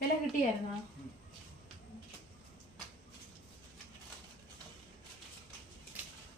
വില കിട്ടിയായിരുന്നോ?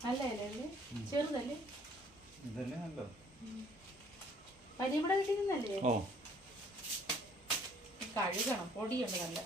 നല്ല ഇലല്ലേ ചെറുതല്ലേ? ഇതല്ലേ നല്ലത്. പരിവിടെ കിട്ടിയിരുന്നല്ലേ ഓ. കഴുകണം പൊടിയുണ്ട് നല്ല.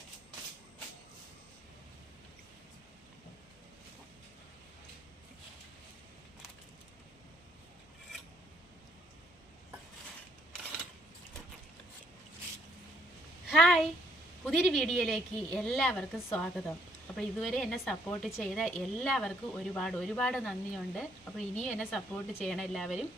പുതിയൊരു വീഡിയോയിലേക്ക് എല്ലാവർക്കും സ്വാഗതം. അപ്പോൾ ഇതുവരെ എന്നെ സപ്പോർട്ട് ചെയ്ത എല്ലാവർക്കും ഒരുപാട് ഒരുപാട് നന്ദിയുണ്ട്. അപ്പോൾ ഇനിയും എന്നെ സപ്പോർട്ട് ചെയ്യണം എല്ലാവരും.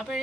അപ്പോൾ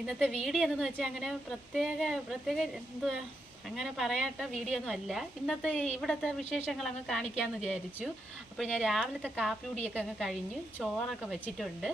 ഇന്നത്തെ വീഡിയോ എന്തെന്ന് വെച്ചാൽ അങ്ങനെ പ്രത്യേക പ്രത്യേക എന്തുവാ? അങ്ങനെ പറയാത്ത വീഡിയോ ഒന്നും അല്ല. ഇന്നത്തെ ഇവിടുത്തെ വിശേഷങ്ങൾ അങ്ങ് കാണിക്കാമെന്ന് വിചാരിച്ചു. അപ്പോൾ ഞാൻ രാവിലത്തെ കാപ്പിയുടിയൊക്കെ അങ്ങ് കഴിഞ്ഞ് ചോറൊക്കെ വെച്ചിട്ടുണ്ട്.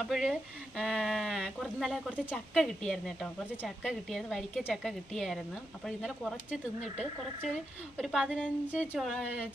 അപ്പോൾ കുറച്ച് നല്ല കുറച്ച് ചക്ക കിട്ടിയായിരുന്നു കേട്ടോ. കുറച്ച് ചക്ക കിട്ടിയായിരുന്നു വരിക്ക ചക്ക കിട്ടിയായിരുന്നു. അപ്പോൾ ഇന്നലെ കുറച്ച് തിന്നിട്ട് കുറച്ച് ഒരു പതിനഞ്ച്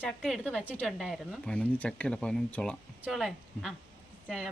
ചക്ക എടുത്ത് വച്ചിട്ടുണ്ടായിരുന്നു. പതിനഞ്ച് ചക്കയല്ല പതിനഞ്ച് ചുള. ചുള ആ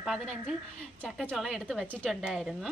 പതിനഞ്ച് ചക്ക ചുള എടുത്ത് വച്ചിട്ടുണ്ടായിരുന്നു.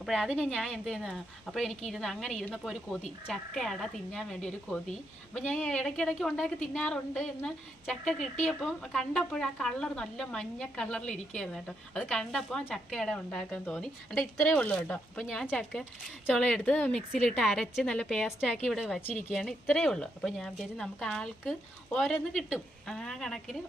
അപ്പോൾ അതിന് ഞാൻ എന്ത് ചെയ്യുന്ന? അപ്പോൾ എനിക്ക് ഇരുന്ന് അങ്ങനെ ഇരുന്നപ്പോൾ ഒരു കൊതി. ചക്ക അട തിന്നാൻ വേണ്ടി ഒരു കൊതി. അപ്പോൾ ഞാൻ ഇടയ്ക്കിടയ്ക്ക് ഉണ്ടാക്കി തിന്നാറുണ്ട് എന്ന് ചക്ക കിട്ടിയപ്പോൾ കണ്ടപ്പോൾ ആ കളർ നല്ല മഞ്ഞ കളറിൽ ഇരിക്കുകയായിരുന്നു കേട്ടോ. അത് കണ്ടപ്പോൾ ചക്കയട ഉണ്ടാക്കാൻ തോന്നി. എന്നിട്ട് ഇത്രയേ ഉള്ളൂ കേട്ടോ. അപ്പോൾ ഞാൻ ചക്ക ചുളയെടുത്ത് മിക്സിയിലിട്ട് അരച്ച് നല്ല പേസ്റ്റാക്കി ഇവിടെ വച്ചിരിക്കുകയാണ്. ഇത്രയേ ഉള്ളൂ. അപ്പോൾ ഞാൻ വിചാരിച്ചു നമുക്ക് ആൾക്ക് ഓരോന്ന് കിട്ടും. ആ കണക്കിന്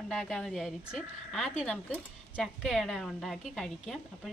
ഉണ്ടാക്കാമെന്ന് വിചാരിച്ച് ആദ്യം നമുക്ക് ചക്കയട ഉണ്ടാക്കി കഴിക്കാം. അപ്പോൾ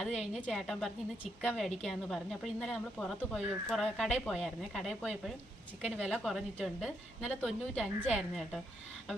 അത് കഴിഞ്ഞ് ചേട്ടൻ പറഞ്ഞ് ഇന്ന് ചിക്കൻ മേടിക്കാമെന്ന് പറഞ്ഞു. അപ്പോൾ ഇന്നലെ നമ്മൾ പുറത്ത് പോയി പുറ കടയിൽ പോയായിരുന്നേ. കടയിൽ പോയപ്പോഴും ചിക്കൻ വില കുറഞ്ഞിട്ടുണ്ട്. ഇന്നലെ തൊണ്ണൂറ്റഞ്ചായിരുന്നു കേട്ടോ.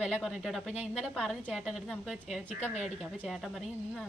വില കുറഞ്ഞിട്ടുണ്ട്. അപ്പോൾ ഞാൻ ഇന്നലെ പറഞ്ഞ് ചേട്ടന്റെ അടുത്ത് നമുക്ക് ചിക്കൻ മേടിക്കാം. അപ്പോൾ ചേട്ടൻ പറഞ്ഞു ഇന്ന്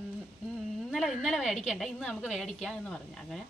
ഇന്നലെ ഇന്നലെ മേടിക്കണ്ട. ഇന്ന് നമുക്ക് മേടിക്കാം എന്ന് പറഞ്ഞു. അങ്ങനെ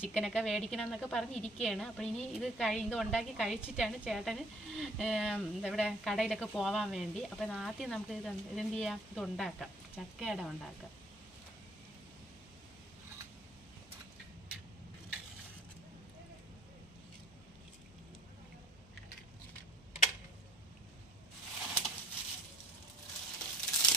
ചിക്കനൊക്കെ മേടിക്കണം എന്നൊക്കെ പറഞ്ഞിരിക്കുകയാണ്. അപ്പോൾ ഇനി ഇത് കഴി ഇത് ഉണ്ടാക്കി കഴിച്ചിട്ടാണ് ചേട്ടന് ഇവിടെ കടയിലൊക്കെ പോവാൻ വേണ്ടി. അപ്പോൾ ആദ്യം നമുക്ക് ഇത് ഇതെന്ത് ചെയ്യാം? ഇത് ഉണ്ടാക്കാം. ചക്കയുടെ ഉണ്ടാക്കാം.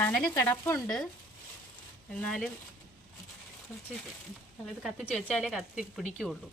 കനൽ കിടപ്പുണ്ട്. എന്നാലും കുറച്ച് ഇത് കത്തിച്ച് വെച്ചാലേ കത്തി പിടിക്കുകയുള്ളൂ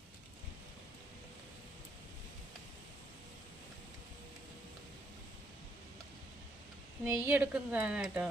നെയ്യ് എടുക്കുന്നതാണ് കേട്ടോ.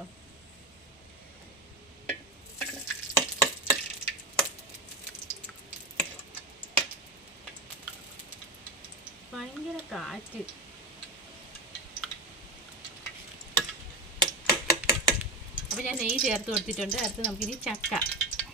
ഭയങ്കര കാറ്റ്. അപ്പോൾ ഞാൻ നെയ്യ് ചേർത്ത് കൊടുത്തിട്ടുണ്ട്. അടുത്ത് നമുക്കിനി ചക്ക.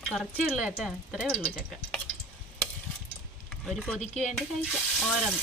കുറച്ചേ ഉള്ളൂ കേട്ടോ. ഇത്രയേ ഉള്ളൂ ചക്ക. ഒരു കൊതിക്ക് വേണ്ടി കഴിക്കാം. ഓരോന്ന്.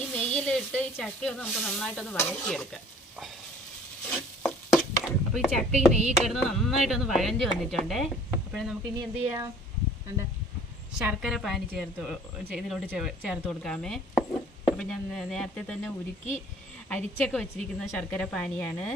ഈ നെയ്യിലിട്ട് ഈ ചക്കയൊന്ന് നമുക്ക് നന്നായിട്ടൊന്ന് വഴറ്റിയെടുക്കാം. അപ്പോൾ ഈ ചക്ക ഈ നെയ്യ് കിടന്ന് നന്നായിട്ടൊന്ന് വഴഞ്ഞ് വന്നിട്ടുണ്ടേ. അപ്പോഴേ നമുക്ക് ഇനി എന്ത് ചെയ്യാം? എന്താ ശർക്കര പാനി ചേർത്ത് ഇതിലോട്ട് ചേർത്ത് കൊടുക്കാമേ. അപ്പം ഞാൻ നേരത്തെ തന്നെ ഉരുക്കി അരിച്ചൊക്കെ വെച്ചിരിക്കുന്ന ശർക്കര പാനിയാണ്.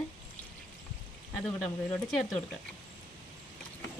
അതുകൂടെ നമുക്ക് ഇതിലോട്ട് ചേർത്ത് കൊടുക്കാം.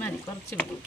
മതി കുറച്ച് മതി.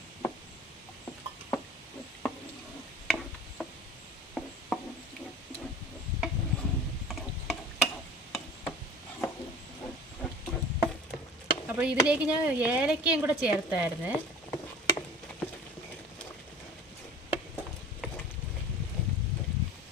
അപ്പോൾ ഇതിലേക്ക് ഞാൻ ഏലക്കയും കൂടെ ചേർത്തായിരുന്നു.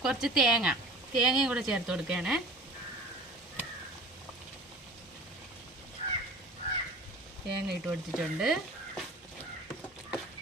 കുറച്ച് തേങ്ങ. തേങ്ങയും കൂടെ ചേർത്ത് കൊടുക്കുകയാണ്. തേങ്ങ ഇട്ട് കൊടുത്തിട്ടുണ്ട്.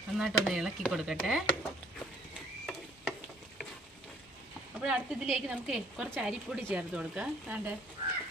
നന്നായിട്ടൊന്ന് ഇളക്കി കൊടുക്കട്ടെ. അപ്പോൾ അടുത്ത ഇതിലേക്ക് നമുക്ക് കുറച്ച് അരിപ്പൊടി ചേർത്ത് കൊടുക്കാം. അതാണ്ട്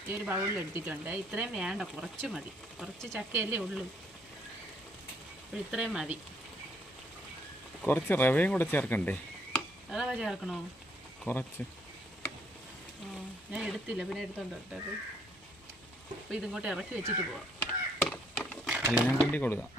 ഈ ഒരു ബൗളിൽ എടുത്തിട്ടുണ്ട്. ഇത്രയും വേണ്ട കുറച്ച് മതി. കുറച്ച് ചക്കയല്ലേ ഉള്ളൂ. അപ്പോൾ ഇത്രയും മതി. കുറച്ച് റവയും കൂടെ ചേർക്കണ്ടേ? റവ ചേർക്കണോ? കുറച്ച്. ഞാൻ എടുത്തില്ല പിന്നെ എടുത്തോണ്ട് വരട്ടെ. അപ്പോൾ ഇതിങ്ങോട്ട് ഇറക്കി വെച്ചിട്ട് പോവാം. അല്ല ഞാൻ കിണ്ടി കൊടുക്കാം.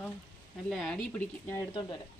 ഓ നല്ല അടി പിടിക്കും. ഞാൻ എടുത്തോണ്ട് വരാം.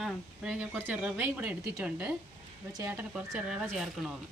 ആ പിന്നെ ഞാൻ കുറച്ച് റവയും കൂടെ എടുത്തിട്ടുണ്ട്. അപ്പോൾ ചേട്ടന് കുറച്ച് റവ ചേർക്കണമെന്ന്.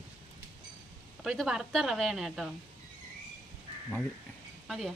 അപ്പോൾ ഇത് വറുത്ത റവയാണ് കേട്ടോ. മതി. മതിയോ?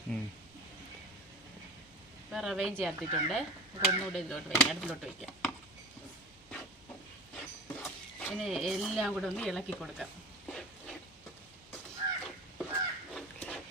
ഉം. ഇപ്പം റവയും ചേർത്തിട്ടുണ്ട് ഒന്നുകൂടെ ഇതിലോട്ട് വയ്ക്കാം അടുപ്പിലോട്ട് വയ്ക്കാം പിന്നെ എല്ലാം കൂടെ ഒന്ന് ഇളക്കി കൊടുക്കാം.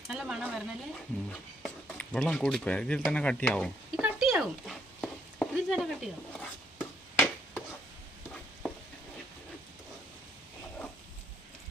നല്ല മണം വരണല്ലേ വെള്ളം കൂടിപ്പോ ഇതിൽ തന്നെ കട്ടിയാവും. കട്ടിയാവും. ഇതിൽ തന്നെ കട്ടിയാവും.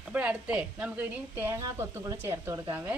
അപ്പോഴടുത്തേ നമുക്ക് ഇനി തേങ്ങാ കൊത്തും കൂടെ ചേർത്ത് കൊടുക്കാവേ.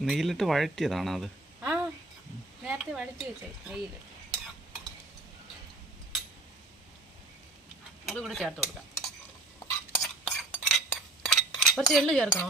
നെയ്യിലിട്ട് വഴറ്റിയതാണ് അത്? ആ. നേരത്തെ വഴറ്റി വെച്ചേ നെയ്യിൽ അതുകൂടെ ചേർത്ത് കൊടുക്കാം. കുറച്ച് എള്ളു ചേർക്കണോ?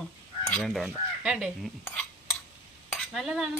വേണ്ട വേണ്ട. വേണ്ടേ? നല്ലതാണ്.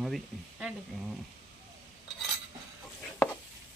മതി. വേണ്ടേ.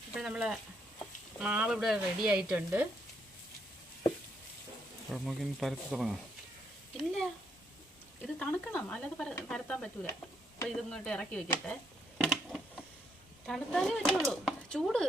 ഇപ്പം നമ്മൾ മാവ് ഇവിടെ റെഡി ആയിട്ടുണ്ട്. ഇല്ല. ഇത് തണുക്കണം. അല്ലാതെ പരത്താൻ പറ്റൂല. അപ്പൊ ഇതൊന്നിട്ട് ഇറക്കി വെക്കട്ടെ. തണുത്താലേ പറ്റുള്ളൂ. ചൂട്.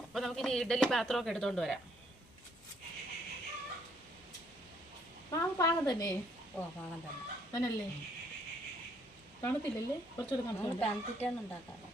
അപ്പം നമുക്കിനി ഇഡലി പാത്രമൊക്കെ എടുത്തോണ്ട് വരാം. പാവ പാകം തന്നെ. ഓ പാകം തന്നെ. തന്നല്ലേ തണുത്തില്ലല്ലേ? കുറച്ചുകൂടെ തണുത്തിട്ടാണ് ഉണ്ടാക്കാറ്.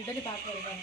ഇഡലി പാത്രം എടുക്കാം.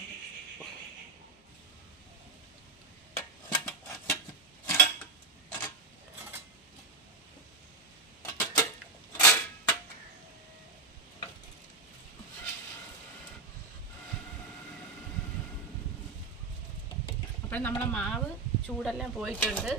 അപ്പം നമ്മുടെ മാവ് ചൂടെല്ലാം പോയിട്ടുണ്ട്.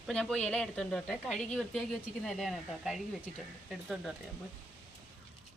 അപ്പോൾ ഞാൻ പോയി ഇല എടുത്തോണ്ട് വരട്ടെ. കഴുകി വൃത്തിയാക്കി വെച്ചിരിക്കുന്ന ഇലയാണ് കേട്ടോ. കഴുകി വെച്ചിട്ടുണ്ട്. എടുത്തോണ്ട് വരട്ടെ ഞാൻ പോയി.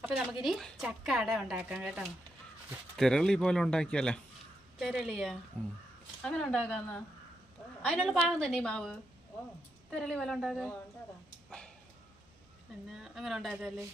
അപ്പോൾ നമുക്കിനി ചക്ക അട ഉണ്ടാക്കാം കേട്ടോ. തിരളി പോലെ ഉണ്ടാക്കിയല്ലേ തിരളിയാ? അങ്ങനെ ഉണ്ടാക്കാന്ന? അതിനുള്ള പാകം തന്നെ ഈ മാവ്. തിരളി പോലെ ഉണ്ടാക്കാം. പിന്നെ അങ്ങനെ ഉണ്ടാക്കാല്ലേ?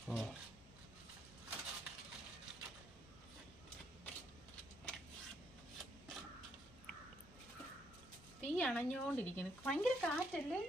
തീ അണഞ്ഞോണ്ടിരിക്കുന്നു. ഭയങ്കര കാറ്റല്ലേ?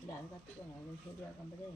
ഇല്ല അത് കത്തിക്കണം. ശരിയാക്കുമ്പോഴേ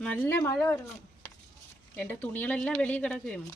നല്ല മഴ വരണം. എന്റെ തുണികളെല്ലാം വെളിയിൽ കിടക്കുകയാണ്.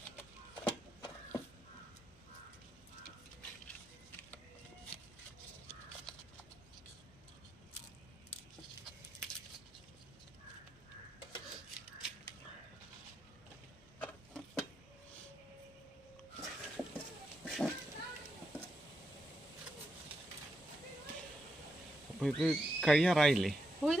അപ്പോൾ ഇത് കഴിയാറായില്ലേ? ഓ ഇത്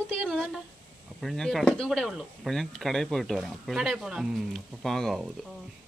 അപ്പോൾ ഞാൻ തീർന്നു ഇതും കൂടെ ഉള്ളൂ. അപ്പോൾ ഞാൻ കടയിൽ പോയിട്ട് വരാം. അപ്പോൾ കടയിൽ പോണോ? അപ്പോൾ പാകമാവും ഇത്.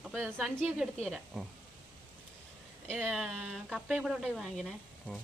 ഓ സഞ്ചിയൊക്കെ എടുത്തു തരാം. ഓ. കപ്പയും കൂടെ ഉണ്ടായി വാങ്ങിക്കണേ. ഓ.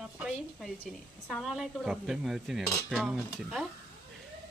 കപ്പയും മരിച്ചിനി. സവാളയൊക്കെ ഇവിടെ കപ്പയും മരിച്ചിനി കപ്പയാണ് മരിച്ചിനി?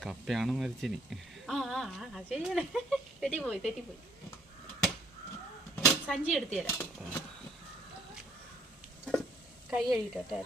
കപ്പയാണ് മരിച്ചിനി. ആ ആ ആ, ശരിയാണ് തെറ്റിപ്പോയി തെറ്റിപ്പോയി. സഞ്ചി എടുത്തു തരാം. കൈ കഴുകിട്ടെ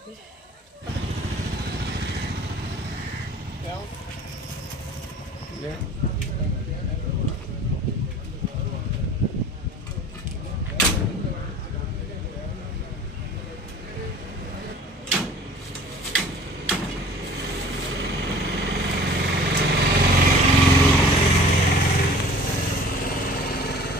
അത്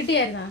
കിട്ടിയായിരുന്നാ.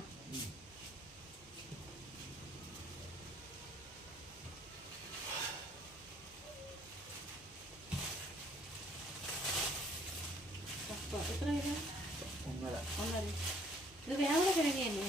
ഇത് വേറെ കിഴങ്ങിയല്ലേ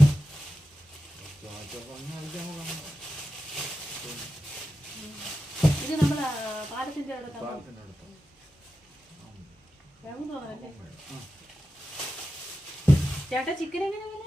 ഇത് പാലത്തിന്റെ ചേട്ടാ ചിക്കൻ എങ്ങനെ വില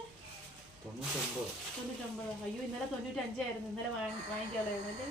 തൊണ്ണൂറ്റൊമ്പത്. അയ്യോ ഇന്നലെ തൊണ്ണൂറ്റഞ്ചായിരുന്നു ഇന്നലെ വാങ്ങി- വാങ്ങിക്കാളായിരുന്നു അല്ലേ?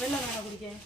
വെള്ളം വേണോ കുടിക്കാൻ?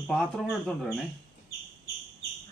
ഒരു പാത്രം കൂടെ എടുത്തോണ്ട് വരണേ.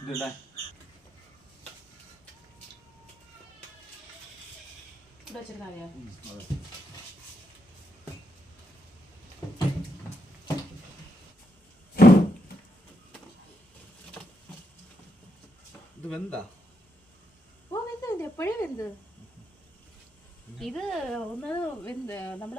ഇതിടാൻ ഇത് വെന്താ? ഓ വെന്ത് വെന്ത്. എപ്പോഴേ വെന്ത്? ഇത് ഒന്ന് വെന്ത്. നമ്മൾ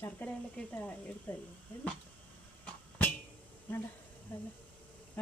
ശർക്കരയിലൊക്കെ ഇട്ട് എടുത്തല്ലേ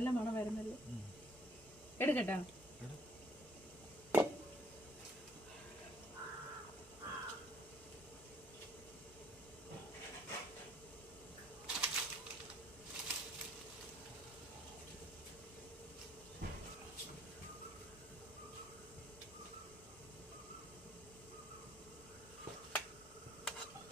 നല്ല മണം വരുന്നല്ലോ എടുക്കട്ടാ.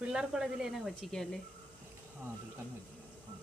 പിള്ളേർക്കുള്ള ഇതിൽ തന്നെ വച്ചിക്കല്ലേ ആ അതിൽ തന്നെ. വെച്ചു ആ,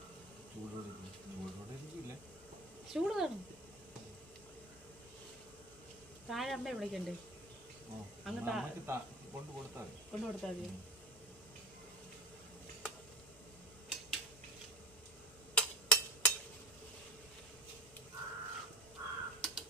ചൂടോടെ ഇരിക്കും. ചൂടോടെ ഇരിക്കില്ല. ചൂട് കാണും താഴെ വിളിക്കണ്ടേ? അങ്ങോട്ട് താ- നമുക്ക് താ- കൊണ്ട് കൊടുത്താൽ മതി. കൊണ്ടു കൊടുത്താൽ മതി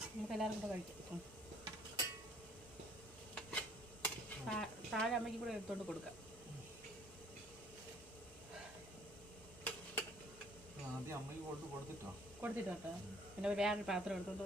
നമുക്ക് എല്ലാവരും കൂടെ കഴിക്കാം. ഇപ്പം. താഴെ അമ്മയ്ക്ക് കൂടെ എടുത്തോണ്ട് കൊടുക്കാം ആദ്യം അമ്മയ്ക്ക് കൊണ്ട് കൊടുത്തിട്ടോ? പിന്നെ വേറൊരു പാത്രം എടുത്തോണ്ട്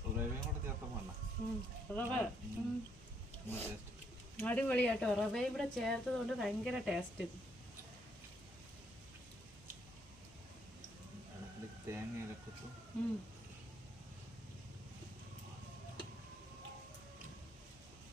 അടിപൊളിയാട്ടോ. റവയും ഇവിടെ ചേർത്തത് കൊണ്ട് ഭയങ്കര ടേസ്റ്റ്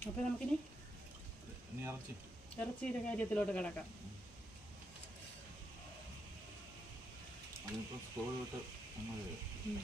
അപ്പൊ നമുക്കിനി ഇറച്ചിയുടെ കാര്യത്തിലോട്ട് കിടക്കാം. അതിപ്പോ സ്കൂൾ വിട്ട് നമ്മൾ വരും ഉം.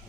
അത്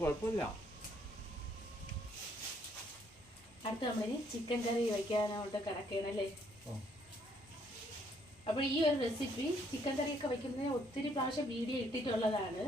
കുഴപ്പമില്ല. അടുത്ത അമ്മന് ചിക്കൻ കറി വയ്ക്കാനായിട്ട് കിടക്കണം അല്ലേ? അപ്പോൾ ഈ ഒരു റെസിപ്പി ചിക്കൻ കറിയൊക്കെ വയ്ക്കുന്നതിന് ഒത്തിരി പ്രാവശ്യം വീഡിയോ ഇട്ടിട്ടുള്ളതാണ്.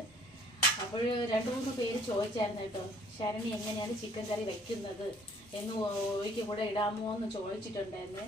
അപ്പോൾ രണ്ട് മൂന്ന് പേര് ചോദിച്ചായിരുന്നു കേട്ടോ ശരണി എങ്ങനെയാണ് ചിക്കൻ കറി വെക്കുന്നത് എന്ന് ഒരിക്കൽ കൂടെ ഇടാമോ എന്ന് ചോദിച്ചിട്ടുണ്ടായിരുന്നു.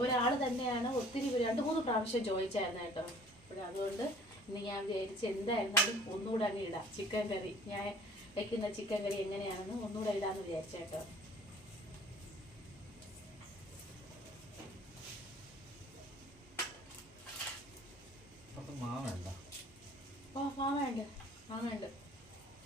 ഒരാൾ തന്നെയാണ് ഒത്തിരി രണ്ട് മൂന്ന് പ്രാവശ്യം ചോദിച്ചായിരുന്നു കേട്ടോ. അപ്പോൾ അതുകൊണ്ട് ഇന്ന് ഞാൻ വിചാരിച്ച് എന്തായിരുന്നാലും ഒന്നുകൂടെ അങ്ങ് ഇടാം. ചിക്കൻ കറി ഞാൻ വെക്കുന്ന ചിക്കൻ കറി എങ്ങനെയാണെന്ന് ഒന്നുകൂടെ ഇടാന്ന് വിചാരിച്ചേട്ടോ ഓ മാവേണ്ട മാവേണ്ട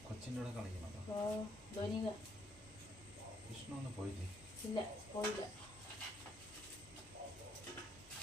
കൊച്ചിന്റെ കൂടെ കളിക്കണം ഓ ധോനിക വിഷ്ണു ഒന്ന് പോയില്ലേ? ഇല്ല പോയില്ല.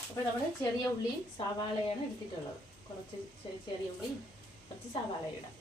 അപ്പോൾ നമ്മൾ ചെറിയ ഉള്ളിയും സവാളയാണ് എടുത്തിട്ടുള്ളത്. കുറച്ച് ചെറിയ ചെറിയ ഉള്ളിയും കുറച്ച് സവാള ഇടാം.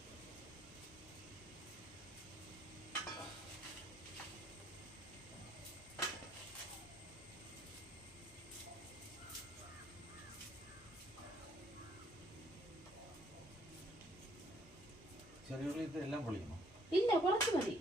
ചെറിയ ഉള്ളി എല്ലാം പൊളിക്കണം? ഇല്ല കുറച്ച് മതി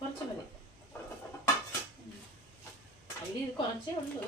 കുറച്ച് മതി. അതിൽ ഇത് കുറച്ചേ ഉള്ളൂ.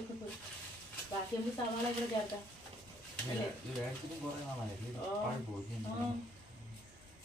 ബാക്കി നമുക്ക് സവാള ഇവിടെ ചേർക്കാം?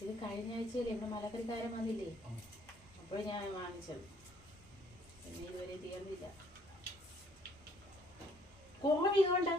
ഇത് കഴിഞ്ഞ ആഴ്ചയിലെ ഇവിടെ മലക്കറിക്കാരൻ വന്നില്ലേ? അപ്പോൾ ഞാൻ വാങ്ങിച്ചത്. പിന്നെ ഇതുവരെ തീർന്നില്ല. കോഴി ഇതുകൊണ്ട്?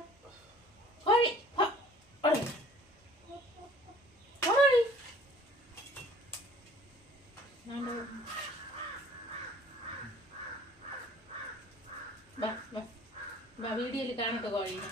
ഇട്ടിട്ടാണ് കേട്ടോ കോഴീനെ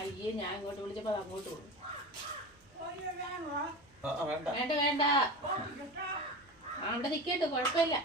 അയ്യേ ഞാൻ ഇങ്ങോട്ട് വിളിച്ചപ്പോൾ അത് അങ്ങോട്ട് പോകും വേണ്ട. വേണ്ട അവിടെ നിൽക്കട്ടെ കുഴപ്പമില്ല.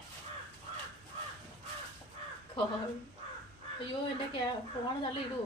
അയ്യോ എന്റെ ഫോണ് തള്ളിയിടുവോ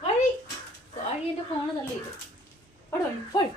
കോഴി കോഴി എന്റെ ഫോണ് തള്ളിയിടും. അവിടെ വഴി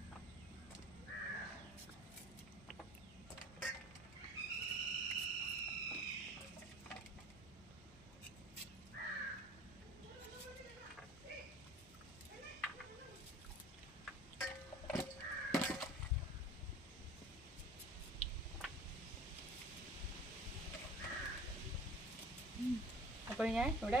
അപ്പോൾ ഞാൻ ഇവിടെ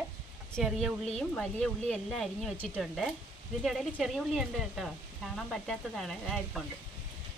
ചെറിയ ഉള്ളിയും വലിയ ഉള്ളിയും എല്ലാം അരിഞ്ഞു വെച്ചിട്ടുണ്ട്. ഇതിന്റെ ഇടയിൽ ചെറിയ ഉള്ളി ഉണ്ട് കേട്ടോ. കാണാൻ പറ്റാത്തതാണ്. ഇതായിരിക്കുണ്ട്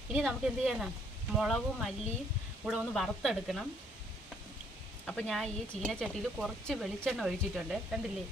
ഇനി നമുക്ക് എന്ത് ചെയ്യണം മുളകും മല്ലിയും കൂടെ ഒന്ന് വറുത്തെടുക്കണം. അപ്പോൾ ഞാൻ ഈ ചീനച്ചട്ടിയിൽ കുറച്ച് വെളിച്ചെണ്ണ ഒഴിച്ചിട്ടുണ്ട്. കണ്ടില്ലേ?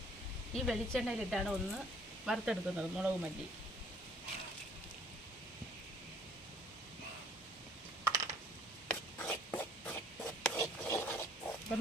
ഈ വെളിച്ചെണ്ണയിലിട്ടാണ് ഒന്ന് വറുത്തെടുക്കുന്നത് മുളകും മല്ലി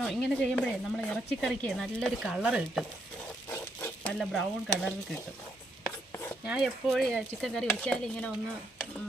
അപ്പോൾ ഇങ്ങനെ ചെയ്യുമ്പോഴേ നമ്മൾ ഇറച്ചിക്കറിക്ക് നല്ലൊരു കളർ കിട്ടും. നല്ല ബ്രൗൺ കളറിൽ കിട്ടും. ഞാൻ എപ്പോഴും ചിക്കൻ കറി വെച്ചാൽ ഇങ്ങനെ ഒന്ന്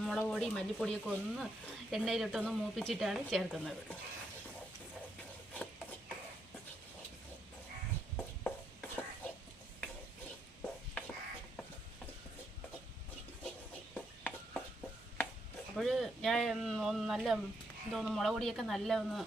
മുളക് പൊടി മല്ലിപ്പൊടിയൊക്കെ ഒന്ന് എണ്ണയിലിട്ടൊന്ന് മൂപ്പിച്ചിട്ടാണ് ചേർക്കുന്നത്. അപ്പോൾ ഞാൻ നല്ല എന്തോന്ന് മുളക് പൊടിയൊക്കെ നല്ല ഒന്ന്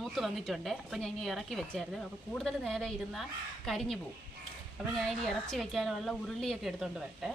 മൂത്ത് വന്നിട്ടുണ്ട്. അപ്പോൾ ഞാൻ ഇനി ഇറക്കി വെച്ചായിരുന്നു. അപ്പോൾ കൂടുതൽ നേരെ ഇരുന്നാൽ കരിഞ്ഞു പോകും അപ്പോൾ ഞാൻ ഇനി ഇറച്ചി വെക്കാനുള്ള ഉരുളിയൊക്കെ എടുത്തുകൊണ്ട് വരട്ടെ.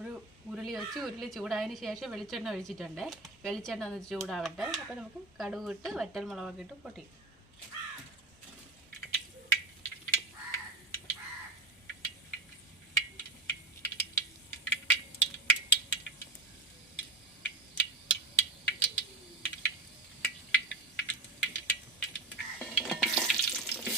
ഒരു ഉരുളി വെച്ച് ഉരുളി ചൂടായതിന് ശേഷം വെളിച്ചെണ്ണ ഒഴിച്ചിട്ടുണ്ട്. വെളിച്ചെണ്ണ ഒന്ന് ചൂടാവട്ടെ. അപ്പോൾ നമുക്ക് കടുക് ഇട്ട് വറ്റൽ മുളകൊക്കെ ഇട്ട് പൊട്ടി.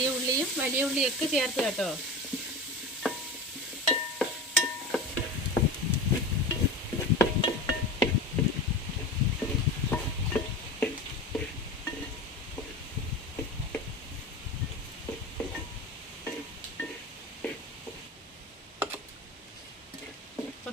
ചെറിയ ഉള്ളിയും വലിയ ഉള്ളിയൊക്കെ ചേർത്ത് കേട്ടോ.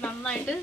നന്നായിട്ട്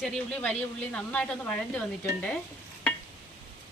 ചെറിയ ഉള്ളി വലിയ ഉള്ളി നന്നായിട്ടൊന്ന് വഴണ്ട് വന്നിട്ടുണ്ട്.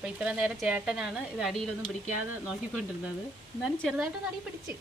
അപ്പോൾ ഇത്ര നേരം ചേട്ടനാണ് ഇത് അടിയിലൊന്നും പിടിക്കാതെ നോക്കിക്കൊണ്ടിരുന്നത്. എന്നാലും ചെറുതായിട്ട് അടി പിടിച്ച്.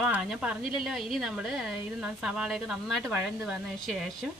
ആ ഞാൻ പറഞ്ഞില്ലല്ലോ ഇനി നമ്മൾ ഇത് സവാളയൊക്കെ നന്നായിട്ട് വഴണ്ട് വന്ന ശേഷം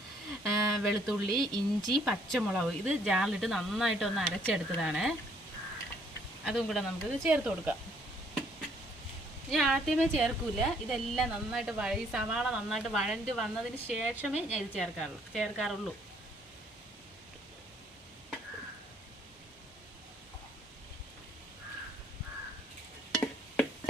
വെളുത്തുള്ളി ഇഞ്ചി പച്ചമുളക് ഇത് ജാറിലിട്ട് നന്നായിട്ട് ഒന്ന് അരച്ചെടുത്തതാണ്. അതും കൂടെ നമുക്ക് ചേർത്ത് കൊടുക്കാം. ഞാൻ ആദ്യമേ ചേർക്കൂല. ഇതെല്ലാം നന്നായിട്ട് വഴ ഈ സവാള നന്നായിട്ട് വഴണ്ട് വന്നതിന് ശേഷമേ ഞാൻ ഇത് ചേർക്കാറുള്ളൂ. ചേർക്കാറുള്ളൂ.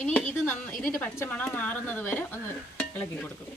ഇനി ഇത് ഇതിന്റെ പച്ചമണം മാറുന്നത് വരെ ഒന്ന് ഇളക്കി കൊടുക്കും.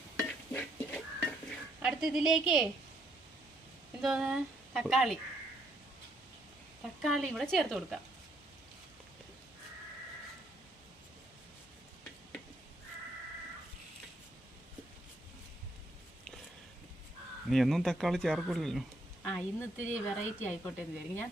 അടുത്ത ഇതിലേക്ക് എന്തോന്ന്? തക്കാളി. തക്കാളി കൂടെ ചേർത്ത് കൊടുക്കാം. നീ എന്നും തക്കാളി ചേർക്കില്ലല്ലോ ഇന്ന് ഇത്തിരി വെറൈറ്റി ആയിക്കോട്ടെ എന്ന് വിചാരിക്കും. ഞാൻ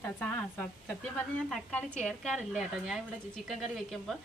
സത്യം പറഞ്ഞാൽ ഞാൻ തക്കാളി ചേർക്കാറില്ല കേട്ടോ. ഞാൻ ഇവിടെ ചിക്കൻ കറി വെക്കുമ്പോൾ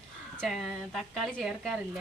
തക്കാളി ചേർക്കാറില്ല.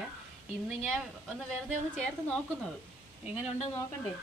ഇന്ന് ഞാൻ ഒന്ന് വെറുതെ ഒന്ന് ചേർത്ത് നോക്കുന്നത്. എങ്ങനെ ഉണ്ടെന്ന് നോക്കണ്ടേ?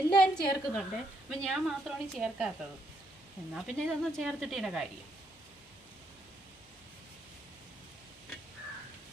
എല്ലാവരും ചേർക്കുന്നുണ്ട്. അപ്പം ഞാൻ മാത്രമാണ് ഈ ചേർക്കാത്തത്. എന്നാൽ പിന്നെ ഇതൊന്നും ചേർത്തിട്ടില്ല കാര്യം.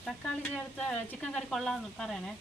തക്കാളി ചേർത്ത് ചിക്കൻ കറി കൊള്ളാന്ന് പറയണേ.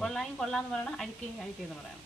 കൊള്ളായും കൊള്ളാന്ന് പറയണം അഴിക്കുകയും അഴിക്കുകയെന്ന് പറയണം.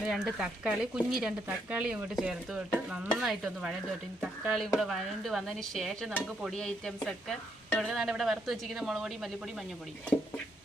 അങ്ങനെ രണ്ട് തക്കാളി കുഞ്ഞി രണ്ട് തക്കാളി അങ്ങോട്ട് ചേർത്ത് വിട്ട് നന്നായിട്ടൊന്ന് വഴണ്ട് തൊട്ട് ഇനി തക്കാളിയും കൂടെ വഴണ്ട് വന്നതിന് ശേഷം നമുക്ക് പൊടി ഐറ്റംസ് ഒക്കെ തുടങ്ങുന്നതാണ് ഇവിടെ വറുത്ത് വെച്ചിരിക്കുന്ന മുളക് പൊടി മല്ലിപ്പൊടി മഞ്ഞൾപ്പൊടി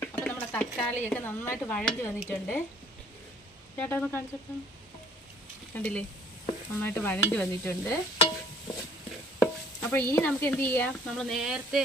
അപ്പോൾ നമ്മുടെ തക്കാളിയൊക്കെ നന്നായിട്ട് വഴണ്ട് വന്നിട്ടുണ്ട്. ചേട്ടാ ഒന്ന് കാണിച്ചിട്ട്. കണ്ടില്ലേ? നന്നായിട്ട് വഴണ്ട് വന്നിട്ടുണ്ട്. അപ്പോൾ ഇനി നമുക്ക് എന്ത് ചെയ്യാം? നമ്മൾ നേരത്തെ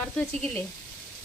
വറുത്ത് വെച്ചിക്കില്ലേ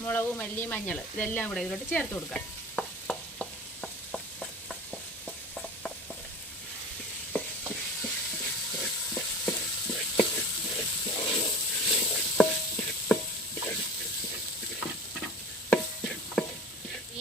മുളകും മല്ലിയും മഞ്ഞൾ ഇതെല്ലാം കൂടെ ഇതിലോട്ട് ചേർത്ത് കൊടുക്കാം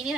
ഇനി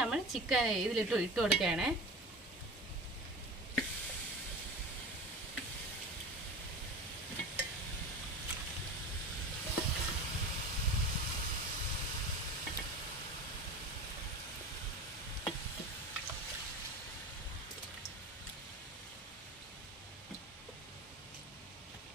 ഇതിലിട്ട് ഇട്ട് കൊടുക്കുകയാണ്.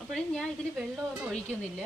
അപ്പോഴും ഞാൻ ഇതിൽ വെള്ളമൊന്നും ഒഴിക്കുന്നില്ല.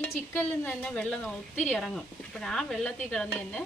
ഈ ചിക്കനിൽ നിന്ന് തന്നെ വെള്ളം ഒത്തിരി ഇറങ്ങും. അപ്പോൾ ആ വെള്ളത്തിൽ കിടന്ന് തന്നെ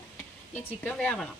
ഈ ചിക്കൻ വേവണം.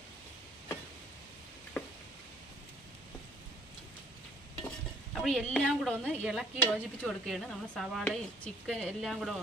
അപ്പോൾ എല്ലാം കൂടെ ഒന്ന് ഇളക്കി യോജിപ്പിച്ച് കൊടുക്കുകയാണ്. നമ്മൾ സവാളയും ചിക്കൻ എല്ലാം കൂടെ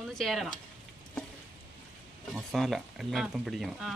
ഒന്ന് ചേരണം. മസാല എല്ലായിടത്തും പിടിക്കണം. ആ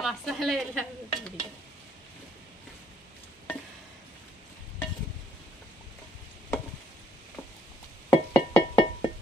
മസാല എല്ലാം അപ്പോഴേ പിടിക്കണം.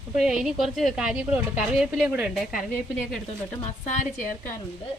അപ്പോൾ ഇനി കുറച്ച് കാര്യം കൂടെ ഉണ്ട്. കറിവേപ്പിലയും കൂടെ ഉണ്ട്. കറിവേപ്പിലയൊക്കെ എടുത്തോണ്ട് മസാല ചേർക്കാനുണ്ട്.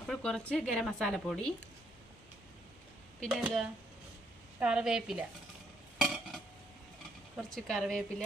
അപ്പോൾ കുറച്ച് ഗരം മസാല പൊടി. പിന്നെ എന്താ കറിവേപ്പില. കുറച്ച് കറിവേപ്പില.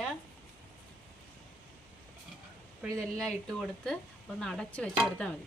അപ്പോൾ ഇതെല്ലാം ഇട്ട് കൊടുത്ത് ഒന്ന് അടച്ച് വെച്ച് കൊടുത്താൽ മതി.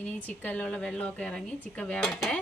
ഇനി ചിക്കനിലുള്ള വെള്ളമൊക്കെ ഇറങ്ങി ചിക്കൻ വേവട്ടെ.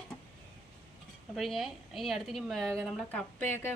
അപ്പോൾ ഞാൻ ഇനി അടുത്തിനി ഇനി നമ്മളെ കപ്പയൊക്കെ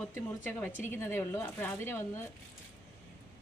കൊത്തി മുറിച്ചൊക്കെ വച്ചിരിക്കുന്നതേ ഉള്ളൂ. അപ്പോൾ അതിനെ ഒന്ന്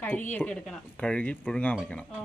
കഴുകിയൊക്കെ എടുക്കണം. കഴുകി പുഴുങ്ങാൻ വയ്ക്കണം ഓ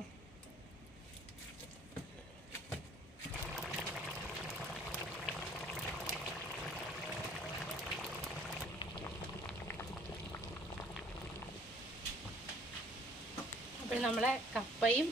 അപ്പോൾ നമ്മളെ കപ്പയും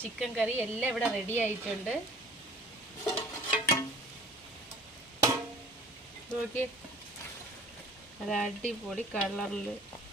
ചിക്കൻ കറി എല്ലാം ഇവിടെ റെഡി ആയിട്ടുണ്ട്. നോക്കി അത് അടിപൊളി കളറിൽ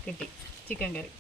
കിട്ടി ചിക്കൻ കറി.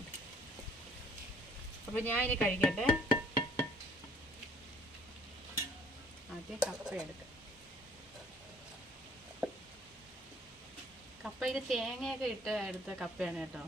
അപ്പോൾ ഞാൻ ഇനി കഴിക്കട്ടെ. ആദ്യം കപ്പ എടുക്കാം. കപ്പയിൽ തേങ്ങയൊക്കെ ഇട്ട് എടുത്ത കപ്പയാണ് കേട്ടോ.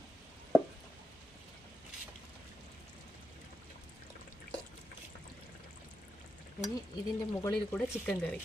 ഇനി ഇതിന്റെ മുകളിൽ കൂടെ ചിക്കൻ കറി.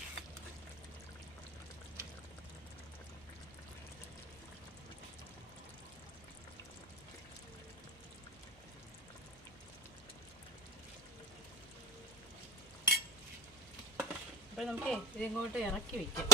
അപ്പോൾ നമുക്ക് ഇതിങ്ങോട്ട് ഇറക്കി വയ്ക്കാം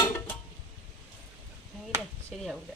എങ്കിലേ ശരിയാവില്ല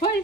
പോയി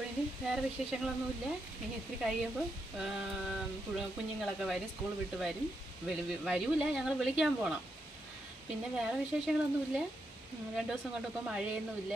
അപ്പോൾ ഇനി വേറെ വിശേഷങ്ങളൊന്നുമില്ല. ഇനി ഇത്തിരി കഴിയുമ്പോൾ കുഞ്ഞുങ്ങളൊക്കെ വരും സ്കൂൾ വിട്ട് വരും. വിളി വരൂല ഞങ്ങൾ വിളിക്കാൻ പോകണം പിന്നെ വേറെ വിശേഷങ്ങളൊന്നുമില്ല. രണ്ട് ദിവസം കൊണ്ട് ഇപ്പോൾ മഴയൊന്നുമില്ല.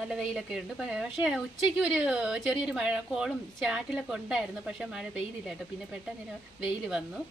നല്ല വെയിലൊക്കെ ഉണ്ട്. പക്ഷേ ഉച്ചയ്ക്ക് ഒരു ചെറിയൊരു മഴ കോളും ചാറ്റിലൊക്കെ ഉണ്ടായിരുന്നു. പക്ഷേ മഴ പെയ്തില്ല കേട്ടോ. പിന്നെ പെട്ടെന്ന് വെയിൽ വന്നു.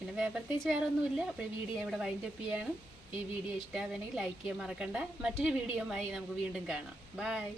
പിന്നെ പ്രത്യേകിച്ച് വേറെ ഒന്നുമില്ല അപ്പോൾ വീഡിയോ ഇവിടെ വൈൻഡപ്പ് ചെയ്യാണ്. ഈ വീഡിയോ ഇഷ്ടമാവുകയാണെങ്കിൽ ലൈക്ക് ചെയ്യാൻ മറക്കണ്ട. മറ്റൊരു വീഡിയോയുമായി നമുക്ക് വീണ്ടും കാണാം. ബൈ.